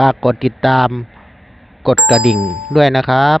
ฝากกดติดตาม กดกระดิ่งด้วยนะครับ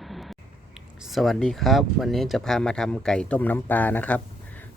สวัสดีครับ วันนี้จะพามาทำไก่ต้มน้ำปลานะครับ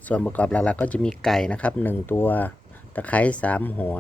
ส่วนประกอบหลักๆก็จะมีไก่นะครับหนึ่งตัวตะไคร้สามหัว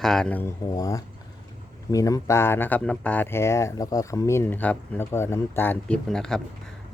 ข่าหนึ่งหัว มีน้ำปลานะครับ น้ำปลาแท้แล้วก็ขมิ้นครับ แล้วก็น้ำตาลปิ๊บนะครับ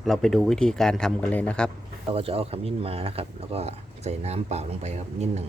เราไปดูวิธีการทำกันเลยนะครับ เราก็จะเอาขมิ้นมานะครับ แล้วก็ใส่น้ำเปล่าลงไปครับนิดหนึ่ง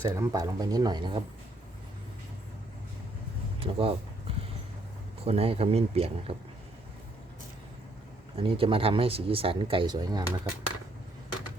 ใส่น้ำเปล่าลงไปนิดหน่อยนะครับ แล้วก็คนให้ขมิ้นเปียกนะครับ อันนี้จะมาทำให้สีสันไก่สวยงามนะครับ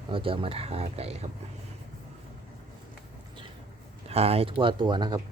เราจะามาทาไก่ครับ ทาให้ทั่วตัวนะครับ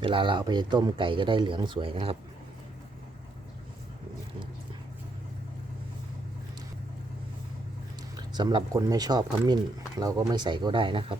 เวลาเราเอาไปต้มไก่ก็ได้เหลืองสวยนะครับสำหรับคนไม่ชอบขมิ้น เราก็ไม่ใส่ก็ได้นะครับ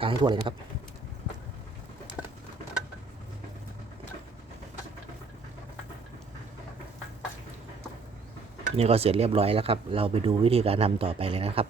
กางให้ทั่วเลยนะครับนี่ก็เสร็จเรียบร้อยแล้วครับ เราไปดูวิธีการทำต่อไปเลยนะครับ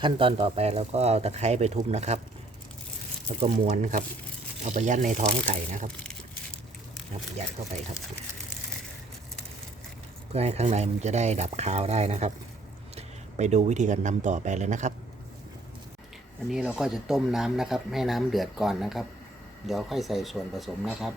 ขั้นตอนต่อไปเราก็เอาตะไคร้ไปทุบนะครับ แล้วก็ม้วนครับ เอาไปยัดในท้องไก่นะครับ ครับยัดเข้าไปครับ เพื่อให้ข้างในมันจะได้ดับคาวได้นะครับ ไปดูวิธีการทำต่อไปเลยนะครับ อันนี้เราก็จะต้มน้ำนะครับ ให้น้ำเดือดก่อนนะครับ เดี๋ยวค่อยใส่ส่วนผสมนะครับ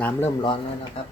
น้ำเริ่มร้อนแล้วนะครับ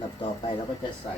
ลำดับต่อไปเราก็จะใส่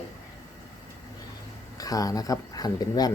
ขานะครับ หั่นเป็นแว่น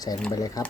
ใส่ลงไปเลยครับ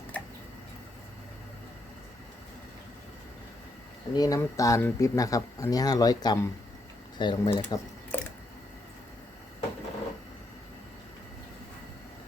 อันนี้น้ำตาลปิ๊บนะครับ อันนี้ห้าร้อยกรัม ใส่ลงไปเลยครับ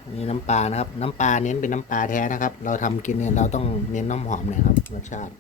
อันนี้น้ำปลานะครับ น้ำปลาเน้นเป็นน้ำปลาแท้นะครับ เราทำกินเนี่ยเราต้องเน้นน้ำหอมนะครับรสชาติ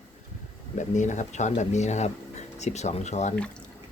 แบบนี้นะครับ ช้อนแบบนี้นะครับสิบสองช้อน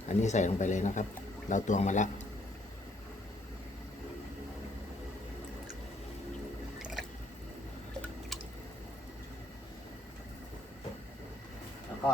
อันนี้ใส่ลงไปเลยนะครับ เราตวงมาแล้ว แล้ว ก็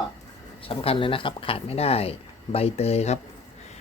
สำคัญเลยนะครับ ขาดไม่ได้ใบเตยครับ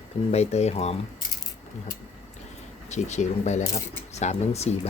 เป็นใบเตยหอมนะครับฉีกๆลงไปเลยครับสามถึงสี่ใบ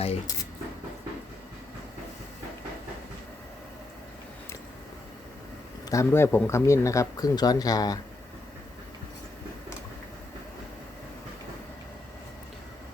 ตามด้วยผงขมิ้นนะครับ ครึ่งช้อนชา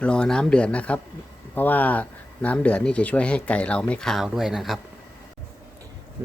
รอน้ำเดือดนะครับ เพราะว่าน้ำเดือดนี่จะช่วยให้ไก่เราไม่คาวด้วยนะครับ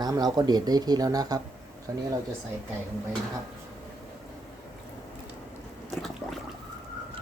น้ำเราก็เดือดได้ที่แล้วนะครับ คราวนี้เราจะใส่ไก่ลงไปนะครับ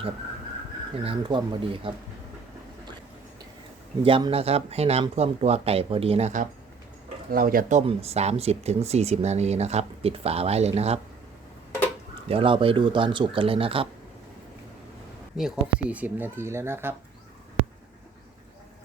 ครับให้น้ำท่วมพอดีครับย้ำนะครับ ให้น้ำท่วมตัวไก่พอดีนะครับ เราจะต้ม 30-40ถึง40 นาทีนะครับ ปิดฝาไว้เลยนะครับ เดี๋ยวเราไปดูตอนสุกกันเลยนะครับ นี่ครบ 40 นาทีแล้วนะครับ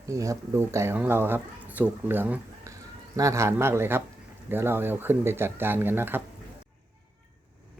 นี่ครับดูไก่ของเราครับ สุกเหลืองน่าทานมากเลยครับ เดี๋ยวเราเอาขึ้นไปจัดการกันนะครับ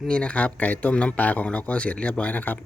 นี่นะครับ ไก่ต้มน้ำปลาของเราก็เสร็จเรียบร้อยนะครับ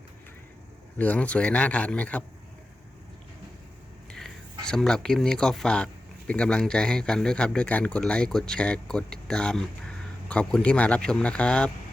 เหลืองสวยน่าทานไหมครับสำหรับคลิปนี้ก็ฝากเป็นกำลังใจให้กันด้วยครับ ด้วยการกดไลค์กดแชร์กดติดตาม ขอบคุณที่มารับชมนะครับ